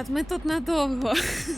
Ребят, ми тут надовго.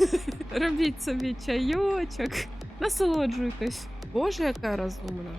Робіть собі чайочок. Насолоджуйтесь. Боже, яка розумна.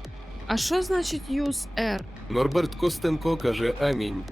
А що значить use R? Норберт Костенко каже Амінь.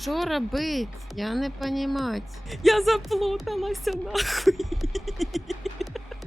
Що робить? Я не понімать. Я заплуталася нахуй.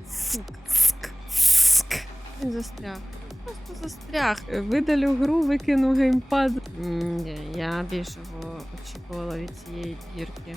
Ск, ск, ск. Він застряг. Просто застряг. Видалю гру, викину геймпад. Ні, я більшого очікувала від цієї дірки.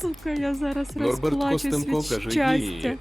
Сука, я зараз розплачусь Костенко від каже щастя.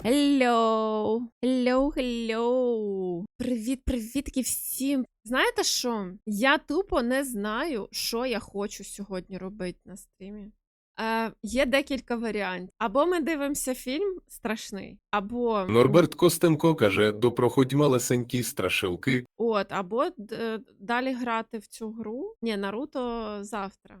Hello! Hello, hello! Привіт, привітки всім! Знаєте що? Я тупо не знаю, що я хочу сьогодні робити на стрімі. Е, є декілька варіантів. Або ми дивимося фільм страшний, або Норберт Костенко каже допроходь малесенькі страшилки. От, або д- далі грати в цю гру. Ні, Наруто завтра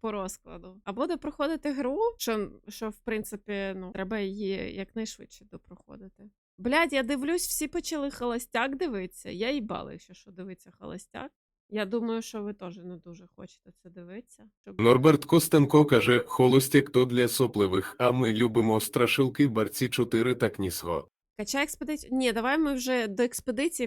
по розкладу. Або допроходити гру, що, що в принципі, ну, треба її якнайшвидше допроходити. Блядь, я дивлюсь, всі почали холостяк дивитися. Я їбала, якщо що дивиться холостяк. Я думаю, що ви теж не дуже хочете це дивитися. Щоб... Норберт Костенко каже холостяк то для сопливих, а ми любимо страшилки барці 4 та кнісго. Качай експедицію. Ні, давай ми вже до експедиції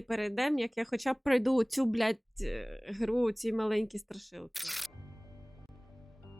перейдемо, як я хоча б пройду цю, блядь, е, гру, ці маленькі страшилки.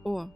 О.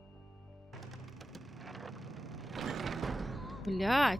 Блядь.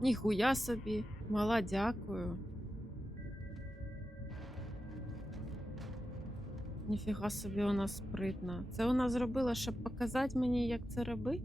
Ніхуя собі. Мала, дякую. Ніфіга собі вона спритна. Це вона зробила, щоб показати мені, як це робити?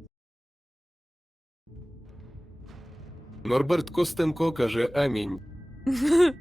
Норберт Костенко каже Амінь.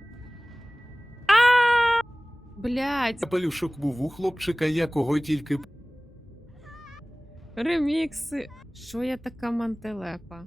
Блядь. Пелюшок був у хлопчика, якого тільки Ремікси. Що я така мантелепа?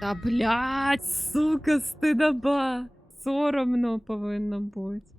Та блядь, сука, стидоба. Соромно повинно бути.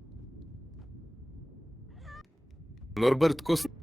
Норберт Костенко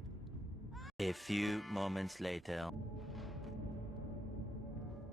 A few moments later.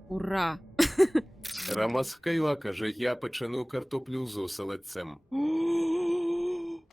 Ура! Рамас Хайла каже я печену картоплю з оселедцем.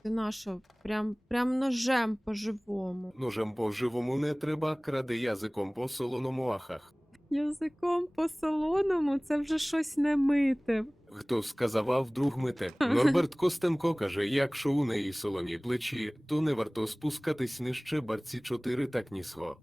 Ти нащо? Прям, прям ножем по-живому. Ножем по живому не треба, краде язиком по солоному ахах. Язиком по солоному це вже щось не мите. Хто сказав, а вдруг мите? Норберт Костенко каже, якщо у неї солоні плечі, то не варто спускатись нижче барці 4 та кнісго.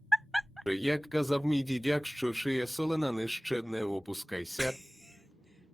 Як казав мій дідяк, що шия солена нижче не опускайся.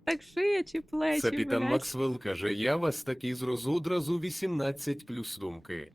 Так шия чи плечі, Капітан? Максвелл каже, я вас такий зрозу одразу 18 плюс думки.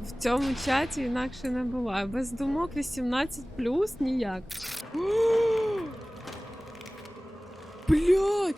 В цьому чаті інакше не буває. Без думок 18 плюс ніяк. Блять!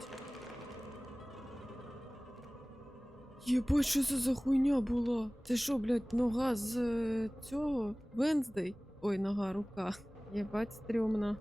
Єбать, що це за хуйня була? Це що, блядь, нога з е, цього? Венздей? Ой, нога, рука. Єбать, стрьомна.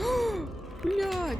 Блять!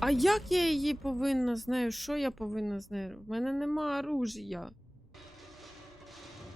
А як я її повинна з нею? Що я повинна з нею? У мене нема оружия.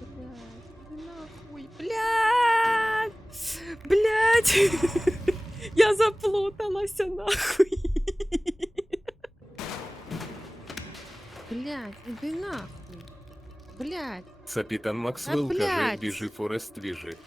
Блядь, нахуй, блядь, блядь, я заплуталася нахуй. Блядь, иди нахуй, блядь. Капітан Максвелл А, каже, блядь. біжи Форест віжи.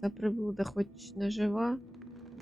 Ця приблуда хоч не жива,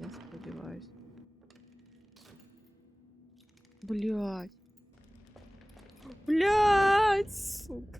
я сподіваюсь. Блядь. Блядь, сука.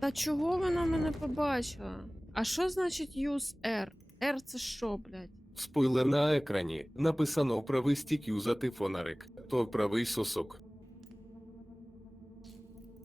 Та чого вона мене побачила? А що значить use R? R це що, блядь? Спойлер на екрані. Написано правий стік юзати фонарик. То правий сосок.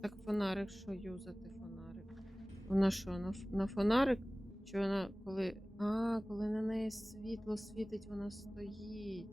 Так фонарик, що юзати фонарик? Вона що, на, на фонарик? Чи вона коли. А, коли на неї світло світить, вона стоїть.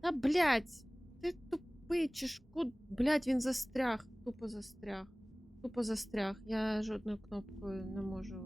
Та блядь, ти тупий чи ж куд... Блядь, він застряг, тупо застряг. Тупо застряг. Я жодною кнопкою не можу.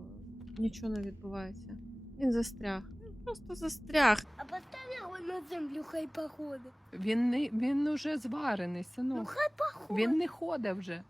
Нічого не відбувається. Він застряг. Він Просто застряг. А поставь його на землю, хай походить. Він не він уже зварений, Ну хай походить. Він не ходить вже.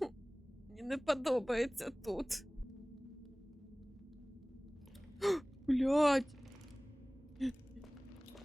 Мені не подобається тут. Блять.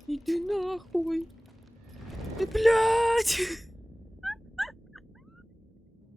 Іди нахуй. Блять.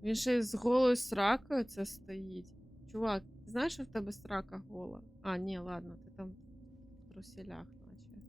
Він ще з голою сракою це стоїть. Чувак, знаєш, що в тебе срака гола? А, ні, ладно, ти там в труселях, наче.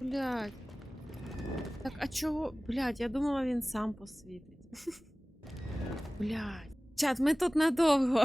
Блять. Так, а чого? Блять, я думала, він сам посвітить. Блядь. Чат, ми тут надовго.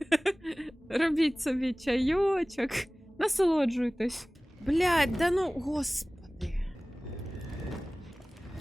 Робіть собі чайочок. Насолоджуйтесь. Блядь, да ну, господи.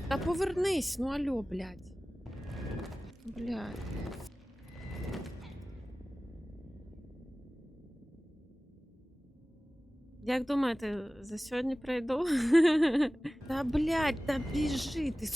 Та повернись, ну алло, блядь. Блядь. Як думаєте, за сьогодні прийду? Та блядь, та біжи ти.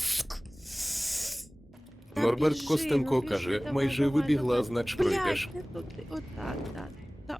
Та Норберт біжи, Костенко ну біжи, каже, давай, майже давай, вибігла, давай. знач Блядь, пройдеш. не туди, отак, так. Та,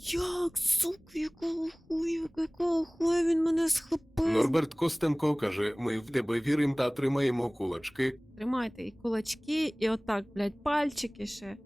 як, сука, якого хуя, якого хуя він мене схопив? Норберт Костенко каже, ми в тебе віримо та тримаємо кулачки. Тримайте і кулачки, і отак, блядь, пальчики ще.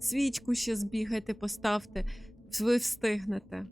Свічку ще збігайте, поставте. Ви встигнете.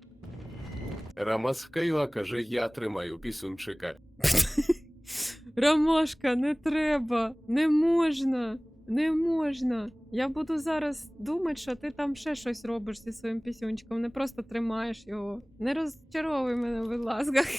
Рамас Кайла каже, я тримаю пісунчика. Ромашка, не треба, не можна, не можна. Я буду зараз думати, що ти там ще щось робиш зі своїм пісюнчиком, не просто тримаєш його. Не розчаровуй мене, будь ласка.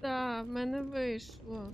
Так, в мене вийшло.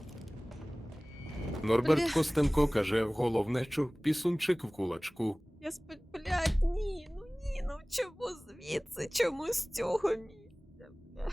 Норберт Бля. Костенко каже, головне, що пісунчик в кулачку. Я спо... Блядь, ні, ну ні, ну чому звідси, чому з цього місця, блядь.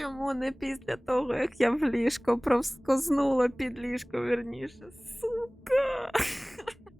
Чому не після того, як я в ліжко провскознула під ліжко, вірніше, сука.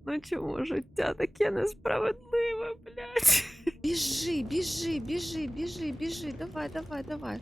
Ну чому життя таке несправедливе, блядь? Біжи, біжи, біжи, біжи, біжи, давай, давай, давай.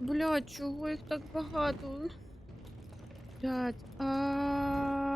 Блядь, чого їх так багато? Блядь, а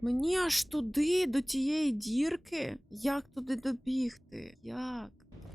мені аж туди, до тієї дірки. Як туди добігти? Як?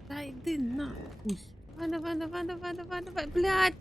Та йди нахуй. Давай, давай, давай, давай, давай, давай. Блядь.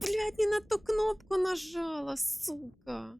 Блядь, не на ту кнопку нажала, сука.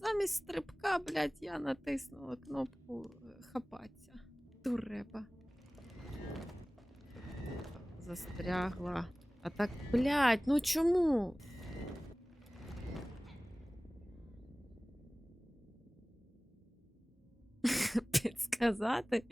Замість стрибка, блядь, я натиснула кнопку е, хапаться. Дурепа. Застрягла. А так, блядь, ну чому? Підсказати?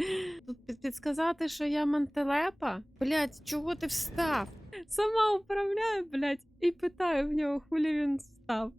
Тут під- підсказати, що я мантелепа? Блядь, чого ти встав? Сама управляю, блядь, і питаю в нього, хулі він встав.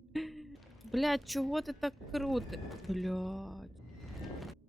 Блядь, чого ти так крути? Блядь.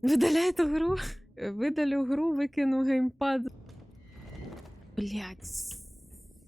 Видаляй ту гру. Видалю гру, викину геймпад. Блядь,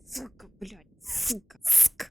сука, сука, сука, сука.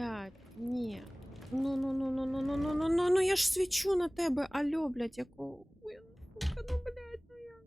Блядь, ні. Ну, ну, ну, ну, ну, ну, ну, ну, ну, ну, я ж свічу на тебе. Алло, блядь, якого сука, ну, блядь, ну я.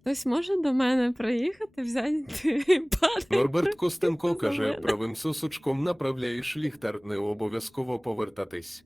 Хтось може до мене приїхати, взяти геймпад? Норберт Костенко каже, правим сосочком направляєш ліхтар, не обов'язково повертатись.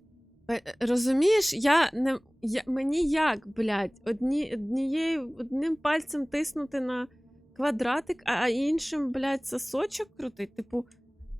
Е, Розумієш, я не я, мені як, блядь, одні, однією одним пальцем тиснути на квадратик, а, іншим, блядь, сосочок крутить. Типу,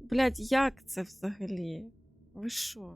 блядь, як це взагалі? Ви що?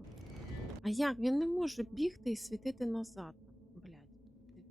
А як? Він не може бігти і світити назад. Блядь.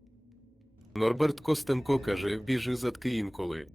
Норберт Костенко каже, біжи задки інколи.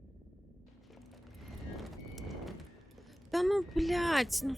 Та ну, блядь, ну.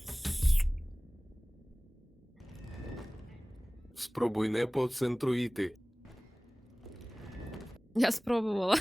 Спробуй не по центру йти. Я спробувала.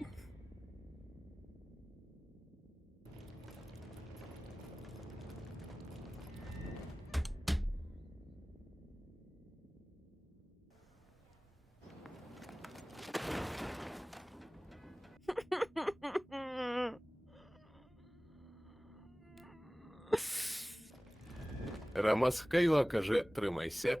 Рамас Кайла каже, тримайся.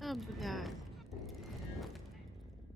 А, блядь.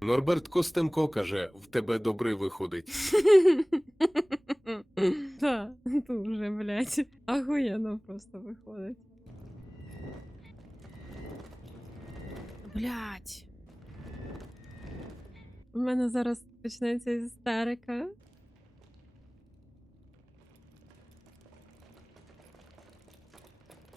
Норберт Костенко каже, в тебе добре виходить. Да, дуже, блядь. Ахуєнно просто виходить. Блядь. У мене зараз почнеться істерика.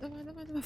Давай, давай, давай.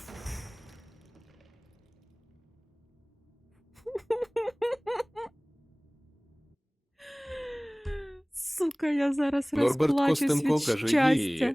Сука, я зараз Норберт розплачусь від каже, щастя.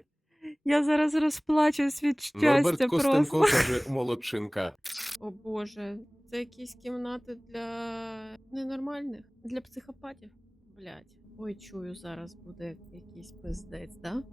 Я зараз розплачусь від Норберт щастя Костенко каже, молодчинка. О боже, це якісь кімнати для ненормальних, для психопатів. Блять. Ой, чую, зараз буде якийсь пиздець, да?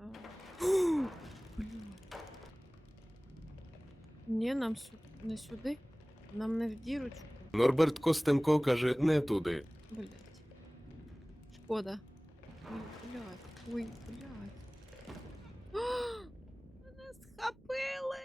А. Блядь. Ні, нам сю... не сюди. Нам не в дірочку. Норберт Костенко каже, не туди. Блять. Шкода. Ой, блядь. Ой, блядь. А! Мене схопили.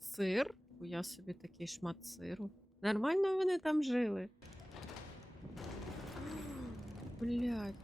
Сир? Я собі такий шмат сиру. Нормально вони там жили. Блять.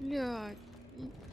Блять.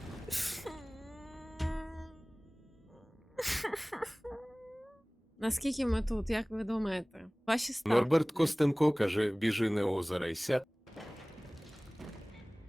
Наскільки ми тут, як ви думаєте? Ваші ставки? Норберт Костенко каже, біжи не озирайся.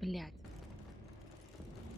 Блять.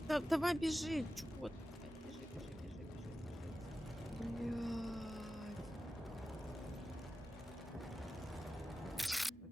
Да, давай біжи, чувак. Біжи, біжи, біжи, біжи. Блять.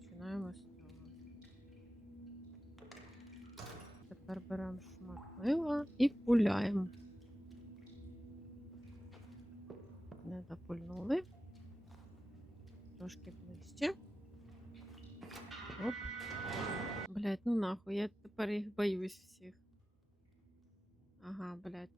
Починаємо з цього. Тепер беремо шмат мила і пуляємо. Не допульнули. Трошки ближче. Оп. Блять, ну нахуй, я тепер їх боюсь всіх. Ага, блять.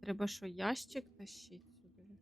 Треба що, ящик тащить сюди?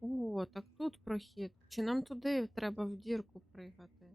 О, так тут прохід. Чи нам туди треба в дірку пригати?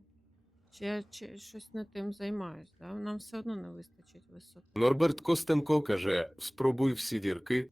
Чи я чи щось не тим займаюсь, да? Нам все одно не вистачить висоти. Норберт Костенко каже, спробуй всі дірки.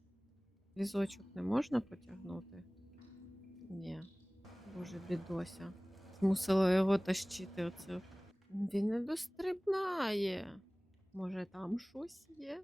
Візочок не можна потягнути? Ні. Боже, бідося. Змусила його тащити оце. Він не дострибнає. Може, там щось є?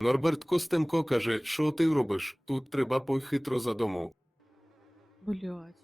Норберт Костенко каже, що ти робиш? Тут треба похитро за дому. Блять.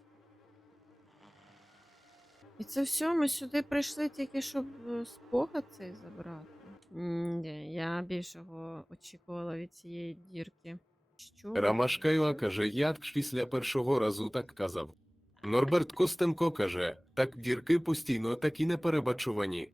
І це все, ми сюди прийшли тільки, щоб е, спогад цей забрати. Ні, я більшого очікувала від цієї дірки. Що? Рамаш Кайла каже, я після першого разу так казав. Норберт Костенко каже, так дірки постійно такі неперебачувані.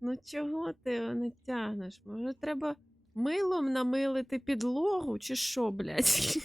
Ну чого ти не тягнеш? Може, треба милом намилити підлогу, чи що, блядь?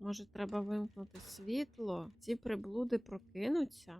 Може, треба вимкнути світло? Ці приблуди прокинуться?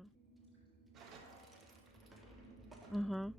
Ага.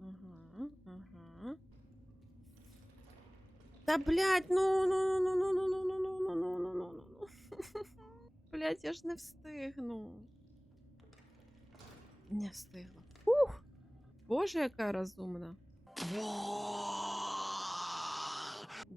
Ага, ага. Та блядь, ну ну ну ну ну ну ну ну ну ну ну ну ну Блядь, я ж не встигну. Не встигла. Фух. Боже, яка розумна.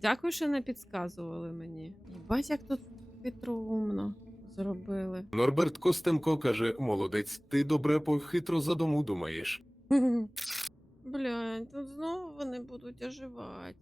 Дякую, що не підказували мені. Єбать, як тут хитроумно зробили. Норберт Костенко каже, молодець, ти добре похитро за дому думаєш. Блядь, тут знову вони будуть оживати.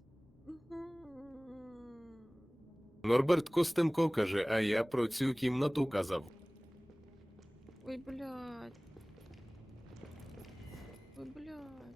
Норберт Костенко каже, а я про цю кімнату казав. Ой, блядь. Ой, блядь.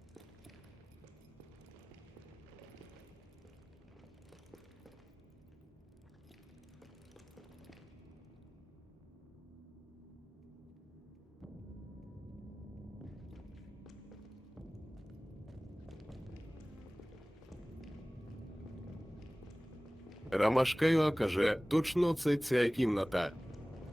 Рамаш Кайла каже, точно це ця кімната.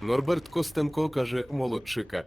Норберт Костенко каже, молодчика.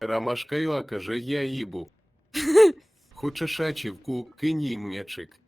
Рамашкайла каже, я їбу. Хочеш ачівку, кинь їй м'ячик.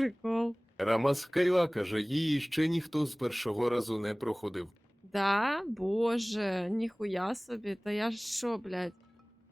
Прикол. Рамаскайла каже, її ще ніхто з першого разу не проходив. Да, боже, ніхуя собі. Та я ж що, блядь?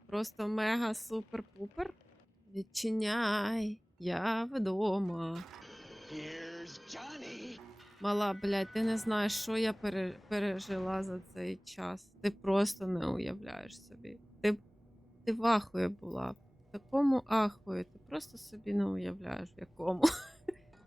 Просто мега супер-пупер. Відчиняй, я вдома. Мала, блядь, ти не знаєш, що я пере- пережила за цей час. Ти просто не уявляєш собі. Ти, ти в ахуї була. В такому ахуї, ти просто собі не уявляєш, в якому.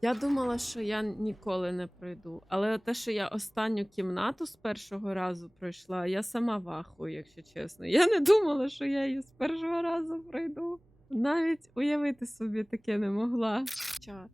Я думала, що я ніколи не пройду. Але те, що я останню кімнату з першого разу пройшла, я сама в ахуї, якщо чесно. Я не думала, що я її з першого разу пройду. Навіть уявити собі таке не могла. Чат.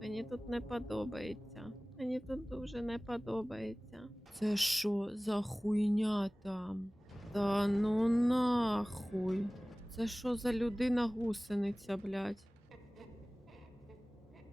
Мені тут не подобається. Мені тут дуже не подобається. Це що за хуйня там? Та ну нахуй. Це що за людина гусениця, блядь?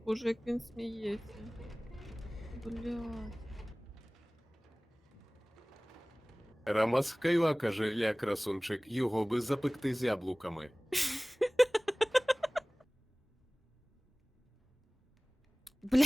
Боже, як він сміється. Блядь. Рамаскайла каже, я красунчик, його би запекти з яблуками. Бля.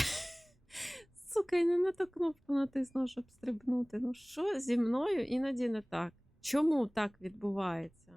Сука, я не на ту кнопку натиснув, щоб стрибнути. Ну що зі мною іноді не так? Чому так відбувається?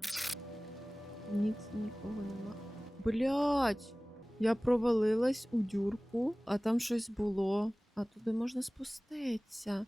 Ніц нікого нема. Блять! Я провалилась у дюрку, а там щось було. А туди можна спуститися.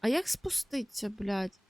А як спуститися, блядь?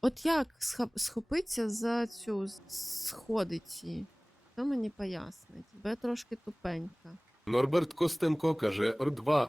От як схопитися за цю сходиці? Хто мені пояснить? Бо я трошки тупенька. Норберт Костенко каже, Р2.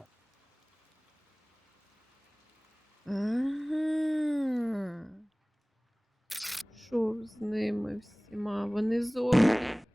Ага. Що з ними всіма? Вони зорі.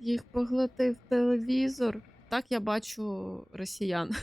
Їх поглотив телевізор. Так я бачу росіян.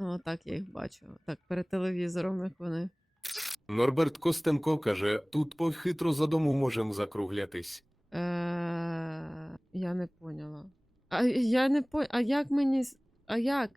Ну, так я їх бачу. Так, перед телевізором, як вони. Норберт Костенко каже, тут похитро за дому можем закруглятись. Е, я не поняла. А я не по... А як мені. А як?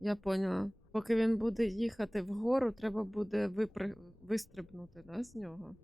Я поняла. Поки він буде їхати вгору, треба буде випри... вистрибнути да, з нього.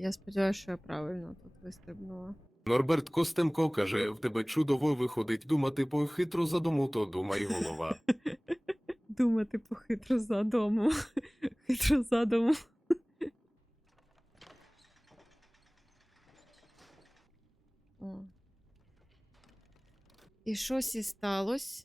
Я сподіваюся, що я правильно тут вистрибнула. Норберт Костенко каже, в тебе чудово виходить думати похитро за дому, то думай голова. Думати похитро задому. Хитро задому. О. І щось і сталося.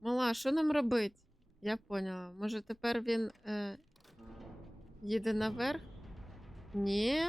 Мала, що нам робить? Я поняла. Може тепер він е, їде наверх? Ні,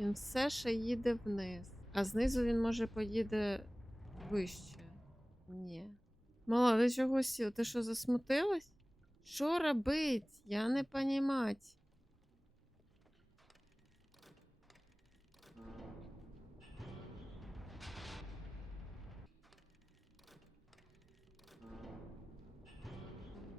він все ще їде вниз. А знизу він може поїде вище. Ні. Мала, ти чого сіл? Ти що засмутилась? Що робить? Я не понімать.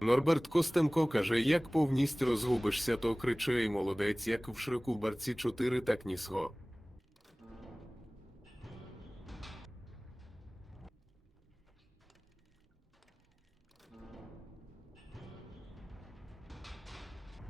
Норберт Костенко каже, як повністю розгубишся, то кричи молодець, як в шрику барці 4, так нісго.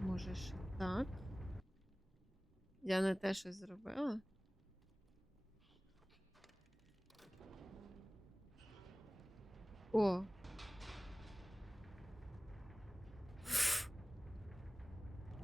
Можеш так. Я не те щось зробила. О.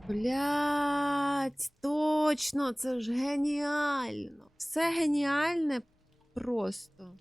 Блять, точно, це ж геніально. Все геніальне просто.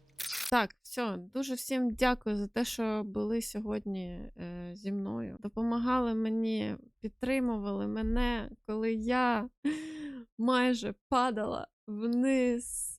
Так, все, дуже всім дякую за те, що були сьогодні е, зі мною. Допомагали мені, підтримували мене, коли я майже падала вниз.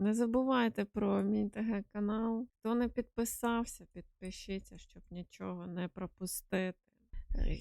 Не забувайте про мій ТГ канал. Хто не підписався, підпишіться, щоб нічого не пропустити.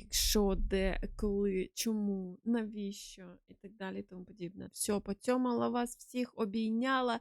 Що, де, коли, чому, навіщо і так далі, тому подібне. Все, потьомала вас всіх, обійняла.